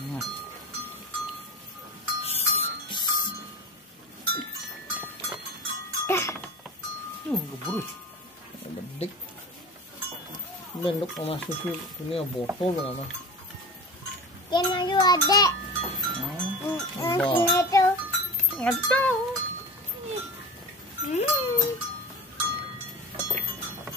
Nah. Hmm, gebrus. Bedik. Bentuk sama susu ini ya botol apa? Kenapa juga ini Hmm. Kena itu.